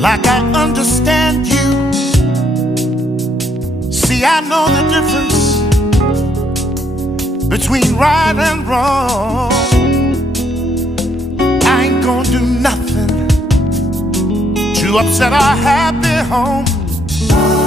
like I understand you. See, I know the difference between right and wrong. I ain't gonna do nothing to upset our happy home.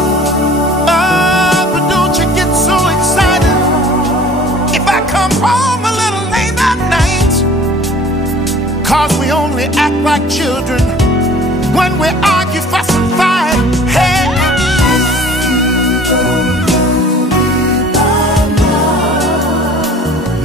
When we argue, fuss, and fight. Hey.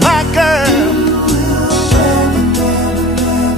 My girl,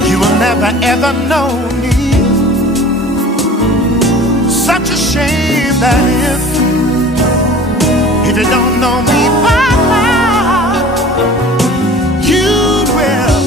you will never ever know me. Such a shame that if if you don't know me by now, you will.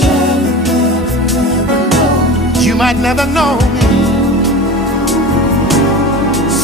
You might never know.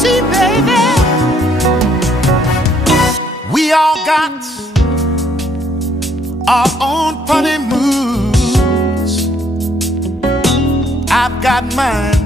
See, baby, we all got our own funny moods. I've got mine.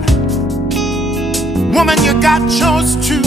Woman, you got yours too.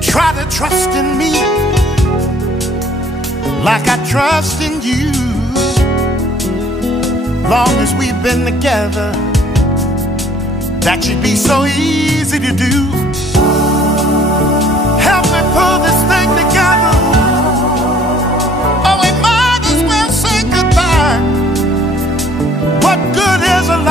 Try to trust in me like I trust in you. Long as we've been together, that should be so easy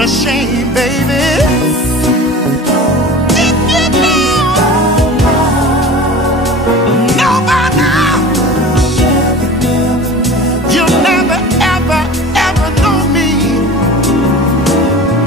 What a shame, baby.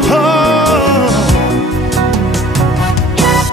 Oh,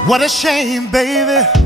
what a shame, baby.